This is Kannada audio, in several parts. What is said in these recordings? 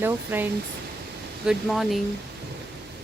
Hello friends good morning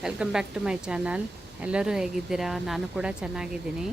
welcome back to my channel ಎಲ್ಲರೂ ಹೇಗಿದ್ದೀರಾ? ನಾನು ಕೂಡ ಚೆನ್ನಾಗಿದ್ದೀನಿ.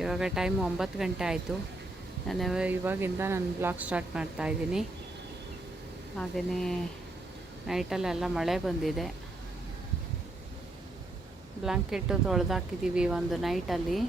ಇವಾಗ ಟೈಮ್ ಒಂಬತ್ತು ಗಂಟೆ ಆಯಿತು. ನಾನು ಇವಾಗಿಂದ ನಾನು ಬ್ಲಾಗ್ ಸ್ಟಾರ್ಟ್ ಮಾಡ್ತಾ ಇದ್ದೀನಿ. ಹಾಗೆಯೇ ನೈಟಲ್ಲೆಲ್ಲ ಮಳೆ ಬಂದಿದೆ. ಬ್ಲಾಂಕೆಟ್ಟು ತೊಳೆದಾಕಿದ್ದೀವಿ ಒಂದು ನೈಟಲ್ಲಿ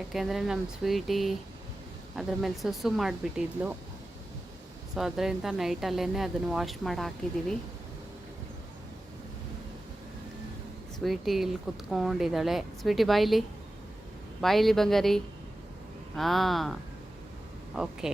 ಯಾಕೆಂದರೆ ನಮ್ಮ ಸ್ವೀಟಿ ಅದ್ರ ಮೇಲೆ ಸುಸು ಮಾಡಿಬಿಟ್ಟಿದ್ಲು. ಸೊ ಅದರಿಂದ ನೈಟಲ್ಲೇ ಅದನ್ನು ವಾಶ್ ಮಾಡಿ ಹಾಕಿದ್ದೀವಿ ಸ್ವೀಟಿ ಇಲ್ಲಿ ಕುತ್ಕೊಂಡಿದ್ದಾಳೆ. ಸ್ವೀಟಿ ಬಾಯಿಲಿ ಬಾಯಿಲಿ ಬಂಗಾರಿ. ಹಾಂ ಓಕೆ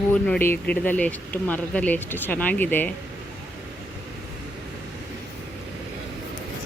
ಹೂ ನೋಡಿ, ಗಿಡದಲ್ಲಿ ಎಷ್ಟು, ಮರದಲ್ಲಿ ಎಷ್ಟು ಚೆನ್ನಾಗಿದೆ.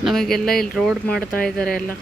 ನಮಗೆಲ್ಲ ಇಲ್ಲಿ ರೋಡ್ ಮಾಡ್ತಾ ಇದ್ದಾರೆ ಎಲ್ಲ.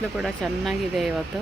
ಬಿಸಿಲು ಕೂಡ ಚೆನ್ನಾಗಿದೆ ಇವತ್ತು.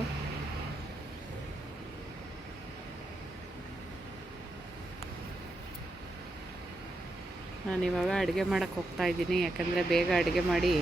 ನಾನು ಇವಾಗ ಅಡುಗೆ ಮಾಡೋಕ್ಕೆ ಹೋಗ್ತಾ ಇದ್ದೀನಿ, ಯಾಕಂದರೆ ಬೇಗ ಅಡುಗೆ ಮಾಡಿ.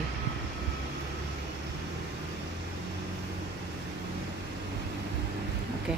ಓಕೆ.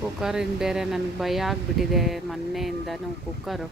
ಕುಕ್ಕರಿಂದ ಬೇರೆ ನನಗೆ ಭಯ ಆಗಿಬಿಟ್ಟಿದೆ, ಮೊನ್ನೆಯಿಂದನೂ ಕುಕ್ಕರು.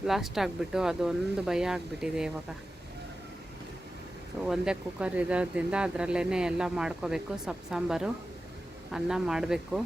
ಬ್ಲಾಸ್ಟ್ ಆಗಿಬಿಟ್ಟು ಅದೊಂದು ಭಯ ಆಗಿಬಿಟ್ಟಿದೆ ಇವಾಗ. ಸೊ ಒಂದೇ ಕುಕ್ಕರ್ ಇರೋದ್ರಿಂದ ಅದರಲ್ಲೇ ಎಲ್ಲ ಮಾಡ್ಕೋಬೇಕು. ಸೊಪ್ಪು ಸಾಂಬಾರು, ಅನ್ನ ಮಾಡಬೇಕು.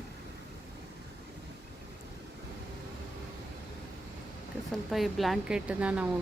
ಸ್ವಲ್ಪ ಈ ಬ್ಲ್ಯಾಂಕೆಟನ್ನ ನಾವು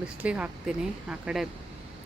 ಬಿಸಿಲಿಗೆ ಹಾಕ್ತೀನಿ. ಆ ಕಡೆ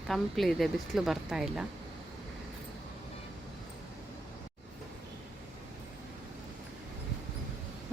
ತಂಪ್ಲಿದೆ ಬಿಸಿಲು ಬರ್ತಾ ಇಲ್ಲ.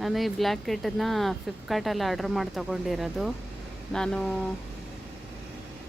ನಾನು ಈ ಬ್ಲ್ಯಾಂಕೆಟನ್ನು ಫ್ಲಿಪ್ಕಾರ್ಟಲ್ಲಿ ಆರ್ಡ್ರ್ ಮಾಡಿ ತೊಗೊಂಡಿರೋದು. ನಾನು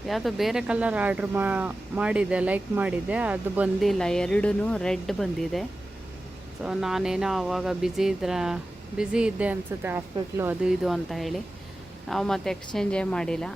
ಯಾವುದೋ ಬೇರೆ ಕಲರ್ ಆರ್ಡ್ರ್ ಮಾಡಿದ್ದೆ ಲೈಕ್ ಮಾಡಿದ್ದೆ ಅದು ಬಂದಿಲ್ಲ. ಎರಡೂ ರೆಡ್ ಬಂದಿದೆ. ಸೊ ನಾನೇನೋ ಆವಾಗ ಬ್ಯುಸಿ ಇದ್ರ ಬ್ಯುಸಿ ಇದ್ದೆ ಅನಿಸುತ್ತೆ. ಹಾಸ್ಪಿಟ್ಲು ಅದು ಇದು ಅಂತ ಹೇಳಿ. ನಾವು ಮತ್ತೆ ಎಕ್ಸ್ಚೇಂಜೇ ಮಾಡಿಲ್ಲ.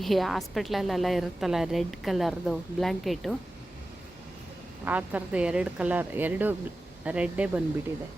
ಈ ಹಾಸ್ಪಿಟ್ಲಲ್ಲೆಲ್ಲ ಇರುತ್ತಲ್ಲ ರೆಡ್ ಕಲರ್ದು ಬ್ಲ್ಯಾಂಕೆಟು ಆ ಥರದ್ದು ಎರಡು ಕಲರ್ ಎರಡು ರೆಡ್ಡೇ ಬಂದುಬಿಟ್ಟಿದೆ.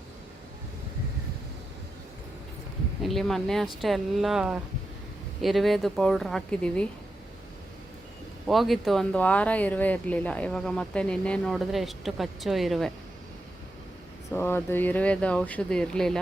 ಇಲ್ಲಿ ಮೊನ್ನೆ ಅಷ್ಟೇ ಎಲ್ಲ ಇರುವೆದು ಪೌಡ್ರ್ ಹಾಕಿದ್ದೀವಿ ಹೋಗಿತ್ತು, ಒಂದು ವಾರ ಇರುವೆ ಇರಲಿಲ್ಲ. ಇವಾಗ ಮತ್ತೆ ನಿನ್ನೆ ನೋಡಿದ್ರೆ ಎಷ್ಟು ಕಚ್ಚೋ ಇರುವೆ. ಸೊ ಅದು ಇರುವೆದು ಔಷಧಿ ಇರಲಿಲ್ಲ.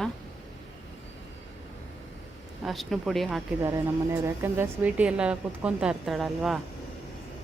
ಅರ್ಶಿನ ಪುಡಿ ಹಾಕಿದ್ದಾರೆ ನಮ್ಮ ಮನೆಯವರು. ಯಾಕಂದರೆ ಸ್ವೀಟಿ ಎಲ್ಲ ಕುತ್ಕೊತಾ ಇರ್ತಾಳಲ್ವಾ?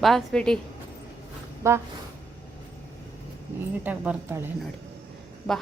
ಬಾ ಸ್ವೀಟಿ. ಬಾ. ನೀಟಾಗಿ ಬರ್ತಾಳೆ ನೋಡಿ. ಬಾ.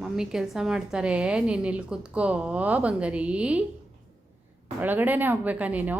ಮಮ್ಮಿ ಕೆಲಸ ಮಾಡ್ತಾರೆ. ನೀನು ಇಲ್ಲಿ ಕುತ್ಕೋ ಬಂಗಾರಿ. ಒಳಗಡೆನೇ ಹೋಗ್ಬೇಕಾ ನೀನು?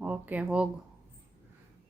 ಓಕೆ, ಹೋಗು.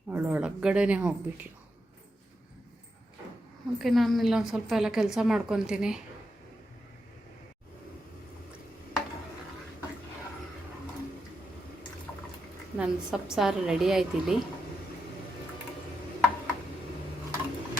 ಅವಳು ಒಳಗಡೆನೇ ಹೋಗ್ಬಿಟ್ಲು. ಓಕೆ, ನಾನು ಇಲ್ಲೊಂದು ಸ್ವಲ್ಪ ಎಲ್ಲ ಕೆಲಸ ಮಾಡ್ಕೊತೀನಿ. ನನ್ನ ಸೊಪ್ಪು ಸಾರು ರೆಡಿ ಆಯ್ತಿಲ್ಲಿ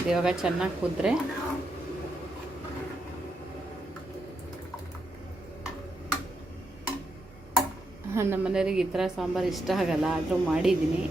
ಇವಾಗ ಚೆನ್ನಾಗಿ ಕುದ್ರೆ. ನಮ್ಮ ಮನೆಯವ್ರಿಗೆ ಈ ಥರ ಸಾಂಬಾರು ಇಷ್ಟ ಆಗಲ್ಲ, ಆದರೂ ಮಾಡಿದ್ದೀನಿ.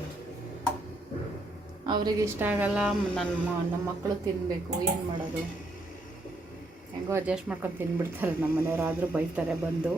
ಅವ್ರಿಗೆ ಇಷ್ಟ ಆಗಲ್ಲ ನನ್ನ ನಮ್ಮ ಮಕ್ಕಳು ತಿನ್ನಬೇಕು ಏನು ಮಾಡೋದು? ಹೆಂಗೋ ಅಡ್ಜಸ್ಟ್ ಮಾಡ್ಕೊಂಡು ತಿಂದ್ಬಿಡ್ತಾರೆ ನಮ್ಮ ಮನೆಯವರು, ಆದರೂ ಬೈತಾರೆ ಬಂದು.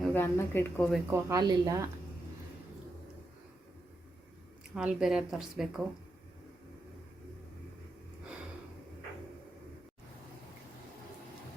ಇವಾಗ ಅನ್ನಕ್ಕೆ ಇಟ್ಕೋಬೇಕು, ಹಾಲಿಲ್ಲ. ಹಾಲು ಬೇರೆ ತರಿಸ್ಬೇಕು.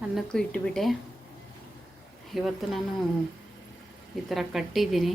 ಅನ್ನಕ್ಕೂ ಇಟ್ಟುಬಿಟ್ಟೆ ಇವತ್ತು ನಾನು ಈ ಥರ ಕಟ್ಟಿದ್ದೀನಿ.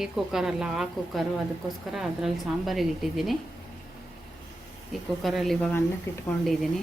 ಈ ಕುಕ್ಕರಲ್ಲ ಆ ಕುಕ್ಕರು ಅದಕ್ಕೋಸ್ಕರ ಅದರಲ್ಲಿ ಸಾಂಬಾರಿಗೆ ಇಟ್ಟಿದ್ದೀನಿ. ಈ ಕುಕ್ಕರಲ್ಲಿ ಇವಾಗ ಅನ್ನಕ್ಕೆ ಇಟ್ಕೊಂಡಿದ್ದೀನಿ.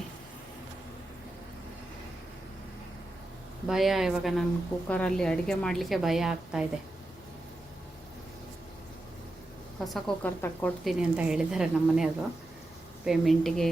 ಭಯ, ಇವಾಗ ನನ್ನ ಕುಕ್ಕರಲ್ಲಿ ಅಡುಗೆ ಮಾಡಲಿಕ್ಕೆ ಭಯ ಆಗ್ತಾಯಿದೆ ಹೊಸ ಕುಕ್ಕರ್ ತಕ್ಕೊಡ್ತೀನಿ ಅಂತ ಹೇಳಿದ್ದಾರೆ ನಮ್ಮ ಮನೆಯವರು ಪೇಮೆಂಟಿಗೆ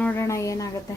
ನೋಡೋಣ ಏನಾಗುತ್ತೆ.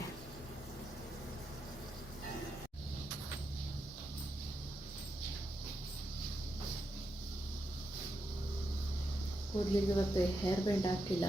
ಕೂದಲಿಗೆ ಇವತ್ತು ಹೇರ್ ಬ್ಯಾಂಡ್ ಹಾಕಿಲ್ಲ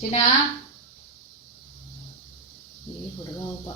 ಚಿನ್ನ? ಈ ಹುಡುಗ ಒಬ್ಬ.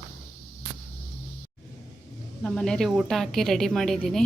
ನಮ್ಮ ಮನೆಯವ್ರಿಗೆ ಊಟ ಹಾಕಿ ರೆಡಿ ಮಾಡಿದ್ದೀನಿ.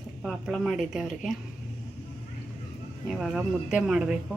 ಸ್ವಲ್ಪ ಹಪ್ಪಳ ಮಾಡಿದ್ದೆ ಅವರಿಗೆ. ಇವಾಗ ಮುದ್ದೆ ಮಾಡಬೇಕು.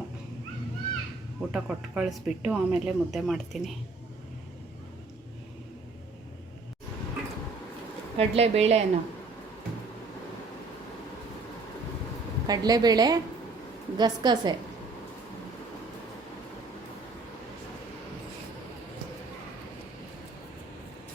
ಊಟ ಕೊಟ್ಟು ಕಳಿಸ್ಬಿಟ್ಟು ಆಮೇಲೆ ಮುದ್ದೆ ಮಾಡ್ತೀನಿ. ಕಡಲೆಬೇಳೆನ. ಕಡಲೆಬೇಳೆ ಗಸಗಸೆ.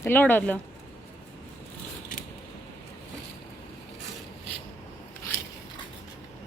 ಎಲ್ಲ ನೋಡೋದ್ಲು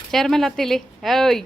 ಚೇರ್ ಮೇಲೆ ಹತ್ತಿಲಿ. ಏಯ್!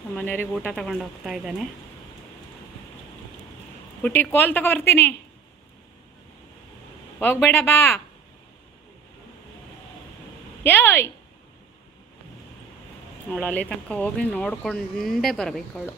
ನಮ್ಮ ಮನೆಯವ್ರಿಗೆ ಊಟ ತಗೊಂಡು ಹೋಗ್ತಾ ಇದ್ದಾನೆ. ಹುಟ್ಟಿ ಕೋಲ್ ತಗೋ ಬರ್ತೀನಿ. ಹೋಗ್ಬೇಡ ಬಾ. ಏಯ್! ನೋಡ ಅಲ್ಲಿ ತನಕ ಹೋಗಿ ನೋಡ್ಕೊಂಡೇ ಬರಬೇಕು ಅವಳು.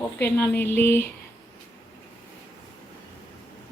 ಓಕೆ, ನಾನು ಇಲ್ಲಿ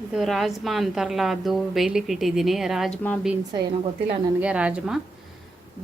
ಇದು ರಾಜ್ಮಾ ಅಂತಾರಲ್ಲ, ಅದು ಬೇಯ್ಲಿಕ್ಕೆ ಇಟ್ಟಿದ್ದೀನಿ ರಾಜ್ಮಾ ಬೀನ್ಸ್ ಏನೋ ಗೊತ್ತಿಲ್ಲ ನನಗೆ, ರಾಜ್ಮಾ.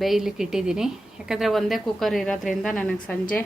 ಬೇಯ್ಲಿಕ್ಕೆ ಇಟ್ಟಿದ್ದೀನಿ. ಯಾಕಂದರೆ ಒಂದೇ ಕುಕ್ಕರ್ ಇರೋದ್ರಿಂದ ನನಗೆ ಸಂಜೆ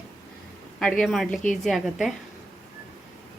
ಅಡುಗೆ ಮಾಡಲಿಕ್ಕೆ ಈಸಿ ಆಗುತ್ತೆ.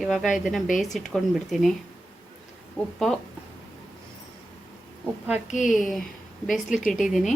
ಇವಾಗ ಇದನ್ನು ಬೇಯಿಸಿಟ್ಕೊಂಡು ಬಿಡ್ತೀನಿ. ಉಪ್ಪು ಉಪ್ಪು ಹಾಕಿ ಬೇಯಿಸ್ಲಿಕ್ಕೆ ಇಟ್ಟಿದ್ದೀನಿ.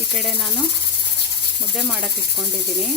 ಈ ಕಡೆ ನಾನು ಮುದ್ದೆ ಮಾಡೋಕ್ಕೆ ಇಟ್ಕೊಂಡಿದ್ದೀನಿ.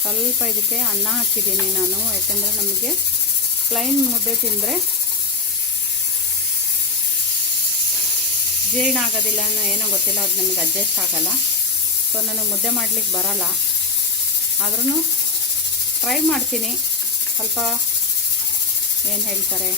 ಸ್ವಲ್ಪ ಇದಕ್ಕೆ ಅನ್ನ ಹಾಕಿದ್ದೀನಿ ನಾನು, ಯಾಕಂದರೆ ನಮಗೆ ಪ್ಲೈನ್ ಮುದ್ದೆ ತಿಂದರೆ ಜೀರ್ಣ ಆಗೋದಿಲ್ಲ ಅನ್ನೋ ಏನೋ ಗೊತ್ತಿಲ್ಲ, ಅದು ನನಗೆ ಅಡ್ಜಸ್ಟ್ ಆಗಲ್ಲ. ಸೊ ನನಗೆ ಮುದ್ದೆ ಮಾಡಲಿಕ್ಕೆ ಬರಲ್ಲ. ಆದ್ರೂ ಟ್ರೈ ಮಾಡ್ತೀನಿ. ಸ್ವಲ್ಪ ಏನು ಹೇಳ್ತಾರೆ,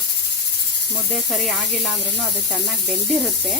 ಮುದ್ದೆ ಸರಿ ಆಗಿಲ್ಲ ಅಂದ್ರೂ ಅದು ಚೆನ್ನಾಗಿ ಬೆಂದಿರುತ್ತೆ.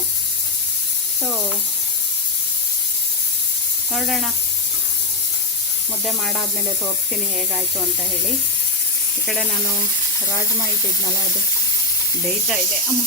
ಸೊ ನೋಡೋಣ. ಮುದ್ದೆ ಮಾಡಾದಮೇಲೆ ತೋರಿಸ್ತೀನಿ ಹೇಗಾಯಿತು ಅಂತ ಹೇಳಿ. ಈ ಕಡೆ ನಾನು ರಾಜ್ಮಾ ಇಟ್ಟಿದ್ನಲ್ಲ ಅದು. ಬೇಯ್ತಾ ಇದೆ. ಅಮ್ಮ.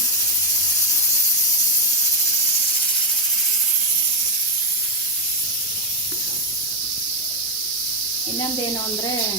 ಇನ್ನೊಂದೇನು ಅಂದರೆ,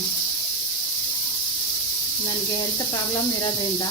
ನನಗೆ ಹೆಲ್ತ್ ಪ್ರಾಬ್ಲಮ್ ಇರೋದ್ರಿಂದ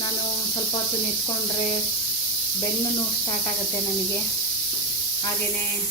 ನಾನು ಸ್ವಲ್ಪ ಹೊತ್ತು ನಿಂತ್ಕೊಂಡ್ರೆ ಬೆನ್ನು ನೋವು ಸ್ಟಾರ್ಟ್ ಆಗುತ್ತೆ ನನಗೆ. ಹಾಗೆಯೇ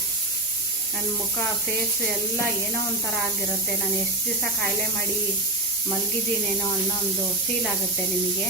ನನ್ನ ಮುಖ ಫೇಸ್ ಎಲ್ಲ ಏನೋ ಒಂಥರ ಆಗಿರುತ್ತೆ. ನಾನು ಎಷ್ಟು ದಿವಸ ಕಾಯಿಲೆ ಮಾಡಿ ಮಲಗಿದ್ದೀನೇನೋ ಅನ್ನೋ ಒಂದು ಫೀಲ್ ಆಗುತ್ತೆ ನಿಮಗೆ.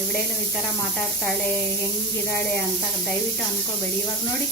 ಇವಳೇನು ಈ ಥರ ಮಾತಾಡ್ತಾಳೆ, ಹೆಂಗಿದ್ದಾಳೆ ಅಂತ ದಯವಿಟ್ಟು ಅಂದ್ಕೋಬೇಡಿ ಇವಾಗ ನೋಡಿ.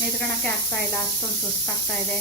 ನಿಂತ್ಕೊಳಕ್ಕೆ ಆಗ್ತಾ ಇಲ್ಲ, ಅಷ್ಟೊಂದು ಸುಸ್ತಾಗ್ತಾ ಇದೆ.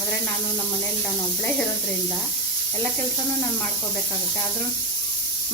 ಆದರೆ ನಾನು ನಮ್ಮ ಮನೇಲಿ ನಾನು ಒಬ್ಬಳೇ ಇರೋದ್ರಿಂದ ಎಲ್ಲ ಕೆಲಸನೂ ನಾನು ಮಾಡ್ಕೋಬೇಕಾಗುತ್ತೆ. ಆದರೂ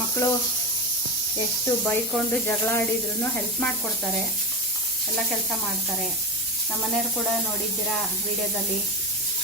ಮಕ್ಕಳು ಎಷ್ಟು ಬೈಕೊಂಡು ಜಗಳ ಆಡಿದ್ರೂ ಹೆಲ್ಪ್ ಮಾಡಿಕೊಡ್ತಾರೆ. ಎಲ್ಲ ಕೆಲಸ ಮಾಡ್ತಾರೆ. ನಮ್ಮ ಮನೆಯವ್ರು ಕೂಡ ನೋಡಿದ್ದೀರಾ ವಿಡಿಯೋದಲ್ಲಿ?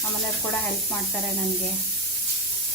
ಮನೆಯವ್ರು ಕೂಡ ಹೆಲ್ಪ್ ಮಾಡ್ತಾರೆ ನನಗೆ.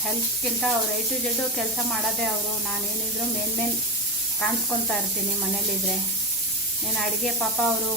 ಹೆಲ್ಪ್ಗಿಂತ ಅವ್ರು ಐ ಟು ಜೆಡ್ಡು ಕೆಲಸ ಮಾಡೋದೇ ಅವರು, ನಾನೇನಿದ್ರು ಮೇನ್ ಮೇನ್ ಕಾಣಿಸ್ಕೊತಾ ಇರ್ತೀನಿ ಮನೇಲಿದ್ದರೆ ಏನು ಅಡುಗೆ ಪಾಪ ಅವರು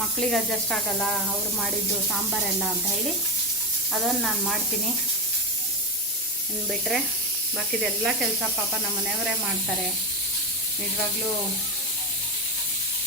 ಮಕ್ಕಳಿಗೆ ಅಡ್ಜಸ್ಟ್ ಆಗಲ್ಲ, ಅವರು ಮಾಡಿದ್ದು ಸಾಂಬಾರೆಲ್ಲ ಅಂತ ಹೇಳಿ ಅದನ್ನು ನಾನು ಮಾಡ್ತೀನಿ. ಬಿಟ್ಟರೆ ಬಾಕಿದೆಲ್ಲ ಕೆಲಸ ಪಾಪ ನಮ್ಮ ಮನೆಯವರೇ ಮಾಡ್ತಾರೆ. ನಿಜವಾಗ್ಲೂ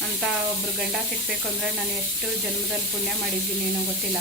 ಅಂತ ಒಬ್ಬರು ಗಂಡ ಸಿಗಬೇಕು ಅಂದರೆ ನಾನು ಎಷ್ಟು ಜನ್ಮದಲ್ಲಿ ಪುಣ್ಯ ಮಾಡಿದ್ದೀನಿ ಏನೋ ಗೊತ್ತಿಲ್ಲ.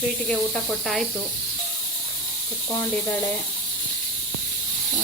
ಸ್ವೀಟಿಗೆ ಊಟ ಕೊಟ್ಟಾಯಿತು. ಕುತ್ಕೊಂಡಿದ್ದಾಳೆ.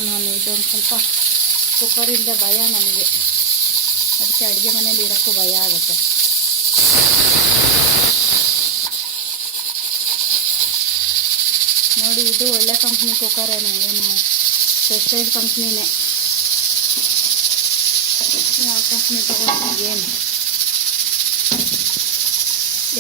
ನಾನು ಇದೊಂದು ಸ್ವಲ್ಪ ಕುಕ್ಕರಿಂದ ಭಯ ನನಗೆ. ಅದಕ್ಕೆ ಅಡುಗೆ ಮನೇಲಿ ಇರೋಕ್ಕೂ ಭಯ ಆಗುತ್ತೆ. ನೋಡಿ, ಇದು ಒಳ್ಳೆ ಕಂಪ್ನಿ ಕುಕ್ಕರೇನೆ ಏನು ಪ್ರೆಸ್ಟೇಜ್ ಕಂಪ್ನಿನೇ ಯಾವ ಕಂಪ್ನಿ ತಗೊಂಡು ಏನು?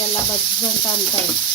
ಎಲ್ಲ ಬಜ್ಜು ಅಂತ ಅಂತಾರೆ.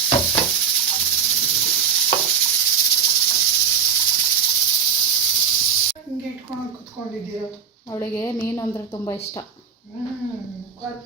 ಅವಳಿಗೆ ನೀನು ಅಂದ್ರೆ ತುಂಬ ಇಷ್ಟ.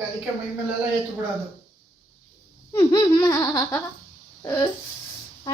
ಅದಕ್ಕೆ ಮೈ ಮೇಲೆಲ್ಲ ಎತ್ತು ಬಿಡೋದು.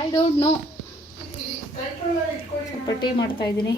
ಐ ಡೋಂಟ್ ನೋ ಕೈಕೊಳ್ಳ ಸ್ವಲ್ಪ ಟೀ ಮಾಡ್ತಾ ಇದ್ದೀನಿ.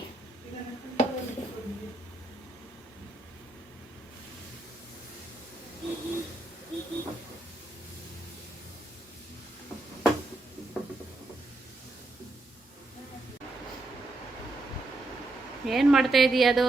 ಏನು ಮಾಡ್ತಾ ಇದೀಯ ಅದು?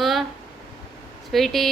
ಸ್ವೀಟಿ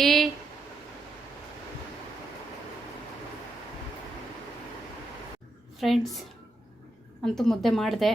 ಫ್ರೆಂಡ್ಸ್ ಅಂತೂ ಮುದ್ದೆ ಮಾಡಿದೆ.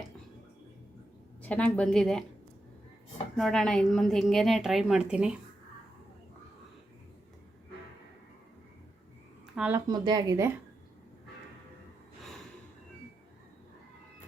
ಚೆನ್ನಾಗಿ ಬಂದಿದೆ. ನೋಡೋಣ ಇನ್ನು ಮುಂದೆ ಹಿಂಗೇ ಟ್ರೈ ಮಾಡ್ತೀನಿ. ನಾಲ್ಕು ಮುದ್ದೆ ಆಗಿದೆ.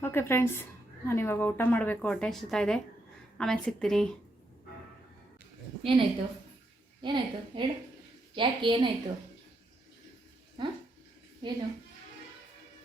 ಓಕೆ ಫ್ರೆಂಡ್ಸ್ ನಾನು ಇವಾಗ ಊಟ ಮಾಡಬೇಕು ಹೊಟ್ಟೆ ಇದೆ. ಆಮೇಲೆ ಸಿಗ್ತೀನಿ. ಏನಾಯಿತು? ಏನಾಯಿತು? ಹೇಳು. ಯಾಕೆ ಏನಾಯಿತು? ಹಾಂ? ಏನು?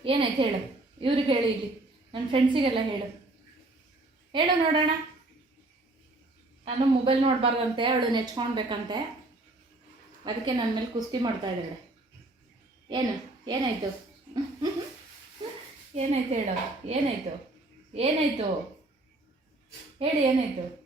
ಏನಾಯ್ತು ಹೇಳು. ಇವ್ರಿಗೆ ಹೇಳು ಇಲ್ಲಿ. ನನ್ನ ಫ್ರೆಂಡ್ಸಿಗೆಲ್ಲ ಹೇಳು. ಹೇಳು ನೋಡೋಣ. ನಾನು ಮೊಬೈಲ್ ನೋಡಬಾರ್ದಂತೆ, ಅವಳು ನೆಚ್ಕೊಳ್ಬೇಕಂತೆ ಅದಕ್ಕೆ ನನ್ನ ಮೇಲೆ ಕುಸ್ತಿ ಮಾಡ್ತಾ ಇದ್ದಾಳೆ. ಏನು? ಏನಾಯಿತು? ಏನಾಯ್ತು ಹೇಳು? ಏನಾಯಿತು? ಏನಾಯಿತು? ಹೇಳಿ ಏನಾಯಿತು?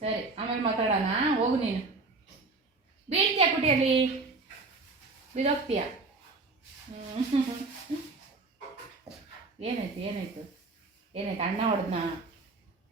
ಸರಿ ಆಮೇಲೆ ಮಾತಾಡೋಣ. ಹೋಗು ನೀನು. ಬೀಳ್ತೀಯ ಕುಟಿಯಲ್ಲಿ? ಬಿದೋಗ್ತೀಯ ಏನಾಯ್ತು ಏನಾಯ್ತು? ಏನಾಯ್ತು ಅಣ್ಣ ಹೊಡೆದ್ನಾ?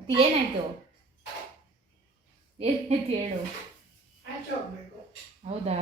ಮತ್ತೆ ಏನಾಯ್ತು? ಏನಾಯ್ತು ಹೇಳು. ಹೌದಾ?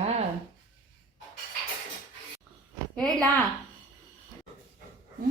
ಹೇಳ. ಹ್ಞೂ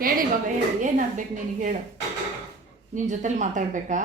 ಹೇಳಿ ಬಾಬಾ ಹೇಳಿ. ಏನಾಗ್ಬೇಕು ನಿನಗೆ ಹೇಳು. ನಿನ್ನ ಜೊತೆಲಿ ಮಾತಾಡ್ಬೇಕಾ?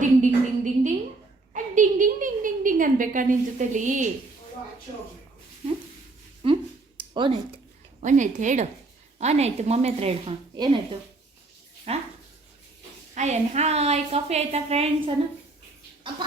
Ding ding ding ding ding ding ding ding ding ding ಅನ್ಬೇಕಾ ನಿನ್ನ ಜೊತೆಲಿ? ಹ್ಞೂ ಹ್ಞೂ ಓನಾಯ್ತು. ಓನಾಯ್ತು ಹೇಳು. ಓನಾಯ್ತು ಮಮ್ಮಿ ಹತ್ರ ಹೇಳು. ಹಾಂ ಏನಾಯ್ತು? ಹಾಂ? ಹಾಯ್ ಅನ್ ಹಾಯ್ ಕಾಫಿ ಆಯ್ತಾ ಫ್ರೆಂಡ್ಸ್ ಅನ್ನು ಅಪ್ಪ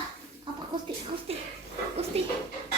ಅಪ್ಪ ಕುಸ್ತಿ ಕುಸ್ತಿ ಕುಸ್ತಿ.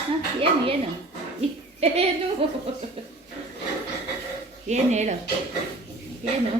ಹಾಂ ಏನು ಏನು? ಏನು? ಏನು ಹೇಳು? ಏನು?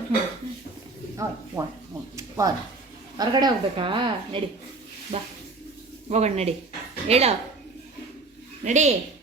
ಹ್ಞೂ ಹೊರಗಡೆ ಹೋಗ್ಬೇಕಾ? ನಡಿ. ಬಾ. ಹೋಗೋಣ, ನಡಿ. ಹೇಳು. ನಡಿ.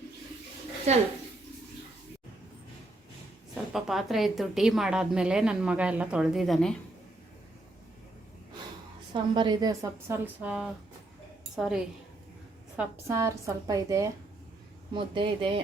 ಚಲ್. ಸ್ವಲ್ಪ ಪಾತ್ರೆ ಇತ್ತು ಟೀ ಮಾಡಾದ್ಮೇಲೆ ನನ್ನ ಮಗ ಎಲ್ಲ ತೊಳೆದಿದ್ದಾನೆ. ಸಾಂಬಾರಿದೆ ಸಪ್ಸಲ್ ಸಾ, ಸಾರಿ, ಸಪ್ಸಾರು ಸ್ವಲ್ಪ ಇದೆ, ಮುದ್ದೆ ಇದೆ,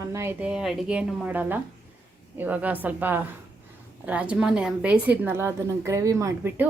ಅನ್ನ ಇದೆ ಅಡುಗೆಯನ್ನು ಮಾಡಲ್ಲ. ಇವಾಗ ಸ್ವಲ್ಪ ರಾಜ್ಮಾನೆ ಬೇಯಿಸಿದ್ನಲ್ಲ, ಅದನ್ನು ಗ್ರೇವಿ ಮಾಡಿಬಿಟ್ಟು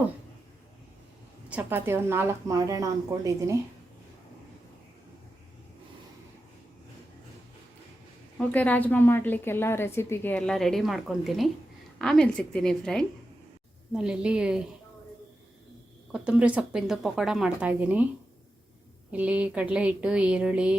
ಚಪಾತಿ ಒಂದು ನಾಲ್ಕು ಮಾಡೋಣ ಅಂದ್ಕೊಂಡಿದ್ದೀನಿ ಓಕೆ, ರಾಜ್ಮಾ ಮಾಡಲಿಕ್ಕೆಲ್ಲ ರೆಸಿಪಿಗೆ ಎಲ್ಲ ರೆಡಿ ಮಾಡ್ಕೊತೀನಿ. ಆಮೇಲೆ ಸಿಗ್ತೀನಿ ಫ್ರೆಂಡ್ ನಾನಿಲ್ಲಿ ಕೊತ್ತಂಬರಿ ಸೊಪ್ಪಿಂದು ಪಕೋಡ ಮಾಡ್ತಾಯಿದ್ದೀನಿ ಇಲ್ಲಿ ಕಡಲೆ ಹಿಟ್ಟು ಈರುಳ್ಳಿ,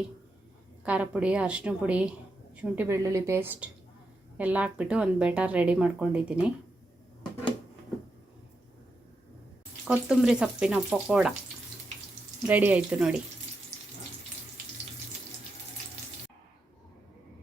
ಖಾರ ಪುಡಿ ಅರಿಶಿನ ಪುಡಿ, ಶುಂಠಿ ಬೆಳ್ಳುಳ್ಳಿ ಪೇಸ್ಟ್ ಎಲ್ಲ ಹಾಕ್ಬಿಟ್ಟು ಒಂದು ಬೆಟರ್ ರೆಡಿ ಮಾಡ್ಕೊಂಡಿದ್ದೀನಿ. ಕೊತ್ತಂಬರಿ ಸೊಪ್ಪಿನ ಪಕೋಡ ರೆಡಿ ಆಯಿತು ನೋಡಿ.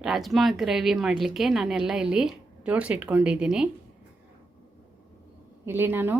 ರಾಜ್ಮಾ ಗ್ರೇವಿ ಮಾಡಲಿಕ್ಕೆ ನಾನೆಲ್ಲ ಇಲ್ಲಿ ಜೋಡಿಸಿಟ್ಕೊಂಡಿದ್ದೀನಿ. ಇಲ್ಲಿ ನಾನು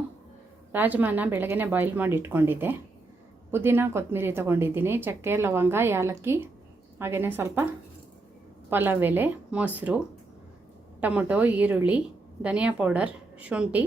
ರಾಜ್ಮಾನ ಬೆಳಗ್ಗೆ ಬಾಯ್ಲ್ ಮಾಡಿ ಇಟ್ಕೊಂಡಿದ್ದೆ. ಪುದೀನ, ಕೊತ್ತಂಬರಿ ತೊಗೊಂಡಿದ್ದೀನಿ. ಚಕ್ಕೆ, ಲವಂಗ, ಯಾಲಕ್ಕಿ ಹಾಗೆಯೇ ಸ್ವಲ್ಪ ಪಲಾವ್ ಎಲೆ, ಮೊಸರು. ಟೊಮೊಟೊ, ಈರುಳ್ಳಿ, ಧನಿಯಾ ಪೌಡರ್, ಶುಂಠಿ,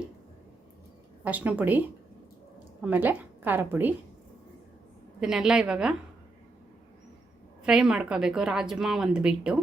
ಅರಿಶಿನ ಪುಡಿ, ಆಮೇಲೆ ಖಾರ ಪುಡಿ. ಇದನ್ನೆಲ್ಲ ಇವಾಗ ಫ್ರೈ ಮಾಡ್ಕೋಬೇಕು ರಾಜ್ಮಾ ಒಂದು ಬಿಟ್ಟು.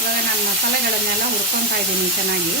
ಇವಾಗ ನಾನು ಮಸಾಲೆಗಳನ್ನೆಲ್ಲ ಹುರ್ಕೊತಾ ಇದ್ದೀನಿ ಚೆನ್ನಾಗಿ.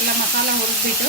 ಎಲ್ಲ ಮಸಾಲೆ ಹುರಿದ್ಬಿಟ್ಟು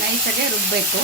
ನೈಸಾಗೆ ರುಬ್ಬಬೇಕು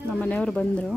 ನಮ್ಮ ಮನೆಯವರು ಬಂದರು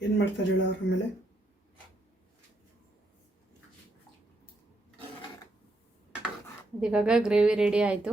ಏನು ಮಾಡ್ತಾರೆ ಹೇಳ ಅವ್ರ ಮೇಲೆ? ಇವಾಗ ಗ್ರೇವಿ ರೆಡಿ ಆಯಿತು.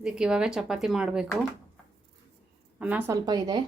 ಇದಕ್ಕೆ ಇವಾಗ ಚಪಾತಿ ಮಾಡಬೇಕು. ಅನ್ನ ಸ್ವಲ್ಪ ಇದೆ.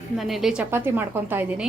ನಾನಿಲ್ಲಿ ಚಪಾತಿ ಮಾಡ್ಕೊತಾ ಇದ್ದೀನಿ.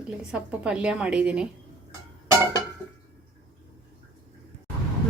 ಇಲ್ಲಿ ಸೊಪ್ಪು ಪಲ್ಯ ಮಾಡಿದ್ದೀನಿ.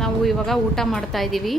ನಾವು ಇವಾಗ ಊಟ ಮಾಡ್ತಾ ಇದ್ದೀವಿ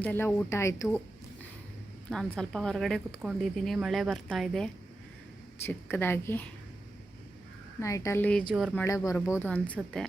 ನಮ್ಮದೆಲ್ಲ ಊಟ ಆಯಿತು. ನಾನು ಸ್ವಲ್ಪ ಹೊರಗಡೆ ಕುತ್ಕೊಂಡಿದ್ದೀನಿ. ಮಳೆ ಬರ್ತಾ ಇದೆ ಚಿಕ್ಕದಾಗಿ. ನೈಟಲ್ಲಿ ಜೋರು ಮಳೆ ಬರ್ಬೋದು ಅನಿಸುತ್ತೆ.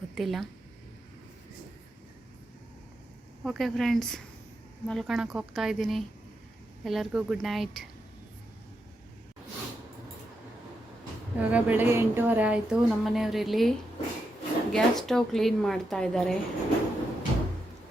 ಗೊತ್ತಿಲ್ಲ. ಓಕೆ ಫ್ರೆಂಡ್ಸ್ ಮಲ್ಕೊಳಕ್ಕೆ ಹೋಗ್ತಾ ಇದ್ದೀನಿ. ಎಲ್ಲರಿಗೂ ಗುಡ್ ನೈಟ್. ಇವಾಗ ಬೆಳಗ್ಗೆ ಎಂಟೂವರೆ ಆಯಿತು. ನಮ್ಮನೆಯವರು ಇಲ್ಲಿ ಗ್ಯಾಸ್ ಸ್ಟವ್ ಕ್ಲೀನ್ ಮಾಡ್ತಾ ಇದ್ದಾರೆ.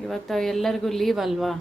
ಇವತ್ತು ಎಲ್ಲರಿಗೂ ಲೀವ್ ಅಲ್ವಾ?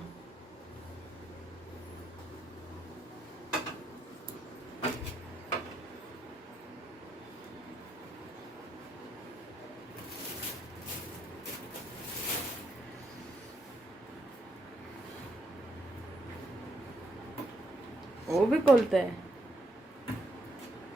ಹೋಗ್ಬಿಕೊಳ್ತೆ.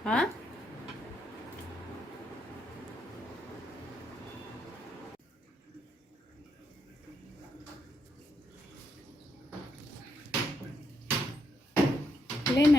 ಹಾಂ? ಕ್ಲೀನ್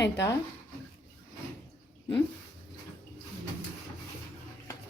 ಆಯ್ತಾ ಹ್ಞೂ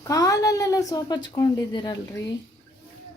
ಕಾಲಲ್ಲೆಲ್ಲ ಸೋಪ್ ಹಚ್ಕೊಂಡಿದ್ದೀರಲ್ರಿ?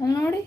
ಅಲ್ಲಿ ನೋಡಿ.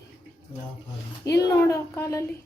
ಇಲ್ಲಿ ನೋಡು ಕಾಲಲ್ಲಿ.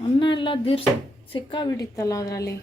ಅನ್ನ ಎಲ್ಲ ದಿರ್ ಸಿಕ್ಕಾಬಿಟ್ಟಿತ್ತಲ್ಲ ಅದರಲ್ಲಿ.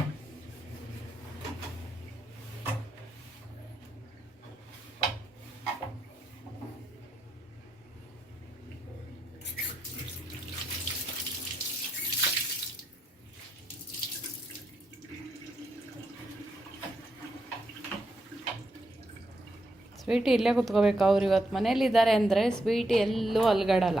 ಸ್ವೀಟಿ ಇಲ್ಲೇ ಕುತ್ಕೋಬೇಕು. ಅವ್ರು ಇವತ್ತು ಮನೇಲಿದ್ದಾರೆ ಅಂದರೆ ಸ್ವೀಟಿ ಎಲ್ಲೂ ಅಲ್ಗಡಲ್ಲ.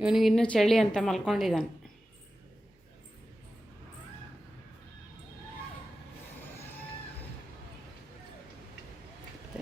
ಇವನಿಗೆ ಇನ್ನೂ ಚಳಿ ಅಂತ ಮಲ್ಕೊಂಡಿದ್ದಾನೆ.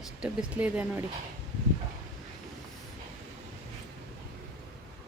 ಎಷ್ಟು ಬಿಸಿಲಿದೆ ನೋಡಿ.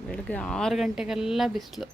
ಬೆಳಗ್ಗೆ ಆರು ಗಂಟೆಗೆಲ್ಲ ಬಿಸಿಲು.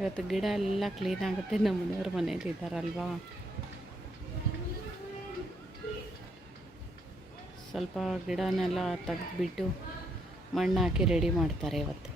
ಇವತ್ತು ಗಿಡ ಎಲ್ಲ ಕ್ಲೀನ್ ಆಗುತ್ತೆ. ನಮ್ಮ ಮನೆಯವ್ರ ಮನೇಲಿ ಇದ್ದಾರಲ್ವಾ ಸ್ವಲ್ಪ ಗಿಡನೆಲ್ಲ ತೆಗೆದ್ಬಿಟ್ಟು ಮಣ್ಣು ಹಾಕಿ ರೆಡಿ ಮಾಡ್ತಾರೆ ಇವತ್ತು.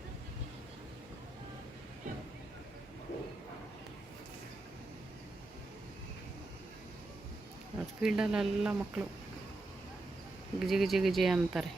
ಫೀಲ್ಡಲ್ಲೆಲ್ಲ ಮಕ್ಕಳು ಗಿಜಿ ಗಿಜಿ ಗಿಜಿ ಅಂತಾರೆ.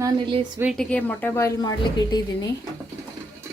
ನಾನಿಲ್ಲಿ ಸ್ವೀಟಿಗೆ ಮೊಟ್ಟೆ ಬಾಯ್ಲ್ ಮಾಡಲಿಕ್ಕೆ ಇಟ್ಟಿದ್ದೀನಿ.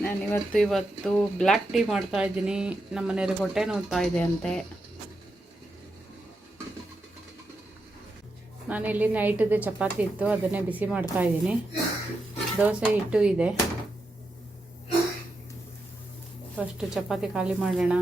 ನಾನು ಇವತ್ತು ಇವತ್ತು ಬ್ಲ್ಯಾಕ್ ಟೀ ಮಾಡ್ತಾ ಇದ್ದೀನಿ. ನಮ್ಮ ಮನೆಯಲ್ಲಿ ಹೊಟ್ಟೆ ನೋಡ್ತಾ ಇದೆ ಅಂತೆ. ನಾನಿಲ್ಲಿ ನೈಟದ ಚಪಾತಿ ಇತ್ತು, ಅದನ್ನೇ ಬಿಸಿ ಮಾಡ್ತಾ ಇದ್ದೀನಿ. ದೋಸೆ ಹಿಟ್ಟು ಇದೆ. ಫಸ್ಟ್ ಚಪಾತಿ ಖಾಲಿ ಮಾಡೋಣ.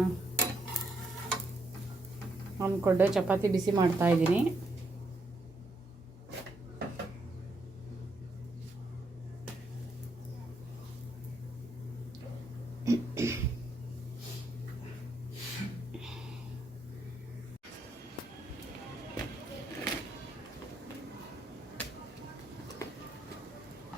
ಅಂದ್ಕೊಂಡು ಚಪಾತಿ ಬಿಸಿ ಮಾಡ್ತಾ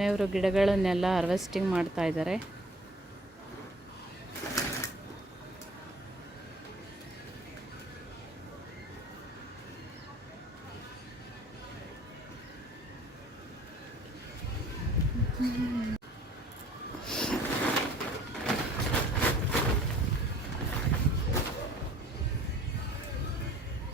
ಮನೆಯವರು ಗಿಡಗಳನ್ನೆಲ್ಲ ಹಾರ್ವೆಸ್ಟಿಂಗ್ ಮಾಡ್ತಾ ಇದ್ದಾರೆ.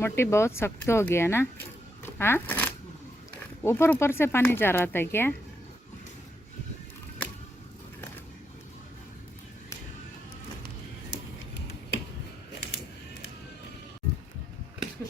मोटी बहुत सख्त हो गया ना? हाँ? ऊपर ऊपर से पानी जा रहा था क्या?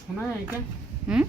सुना है क्या? हम्म?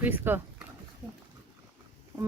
किसको?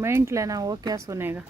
मेंट लेना वो क्या सुनेगा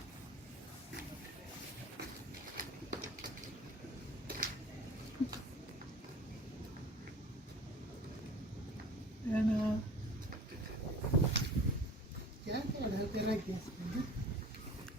क्या क्या है तेरा गैस में?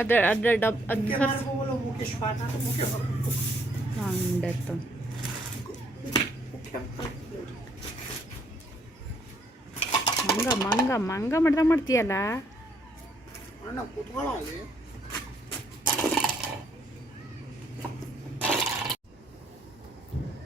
ಅದರ ಅದರ ಡಬ್ ಅದು ಹಂಗತ್ತು ಮಂಗ ಮಂಗ ಮಂಗ ಮಾಡ್ದ ಮಾಡ್ತೀಯಲ್ಲ?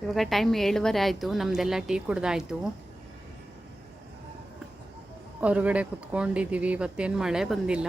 ಇವಾಗ ಟೈಮ್ ಏಳುವರೆ ಆಯಿತು ನಮ್ಮದೆಲ್ಲ ಟೀ ಕುಡ್ದಾಯಿತು. ಹೊರಗಡೆ ಕುತ್ಕೊಂಡಿದ್ದೀವಿ ಇವತ್ತೇನು ಮಳೆ ಬಂದಿಲ್ಲ.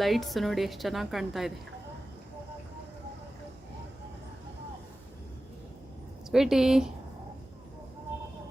ಲೈಟ್ಸ್ ನೋಡಿ ಎಷ್ಟು ಚೆನ್ನಾಗಿ ಕಾಣ್ತಾ ಇದೆ. ಸ್ವೀಟಿ.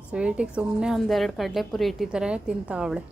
ಸ್ವೀಟಿಗೆ ಸುಮ್ಮನೆ ಒಂದೆರಡು ಕಡಲೆಪುರಿ ಇಟ್ಟಿದ್ದಾರೆ ತಿಂತಾವಳೆ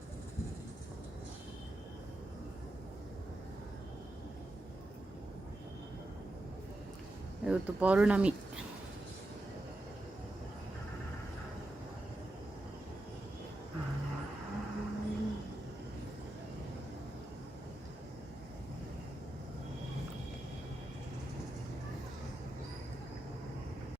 ಇವತ್ತು ಪೌರ್ಣಮಿ.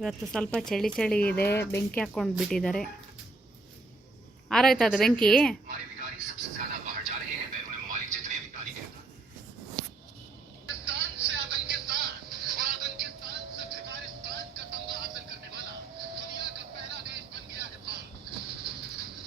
ಇವತ್ತು ಸ್ವಲ್ಪ ಚಳಿ ಚಳಿ ಇದೆ, ಬೆಂಕಿ ಹಾಕ್ಕೊಂಡು ಬಿಟ್ಟಿದ್ದಾರೆ. ಆರಾಯ್ತು ಬೆಂಕಿ?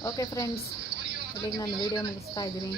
ಓಕೆ ಫ್ರೆಂಡ್ಸ್ ಇಲ್ಲಿಗೆ ನಾನು ವೀಡಿಯೋ ಮುಗಿಸ್ತಾ ಇದ್ದೀನಿ.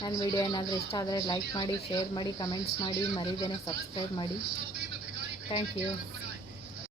ನನ್ನ ವೀಡಿಯೋ ಏನಾದರೂ ಇಷ್ಟ ಆದರೆ ಲೈಕ್ ಮಾಡಿ ಶೇರ್ ಮಾಡಿ ಕಮೆಂಟ್ಸ್ ಮಾಡಿ, ಮರಿದೇನೆ ಸಬ್ಸ್ಕ್ರೈಬ್ ಮಾಡಿ. Thank you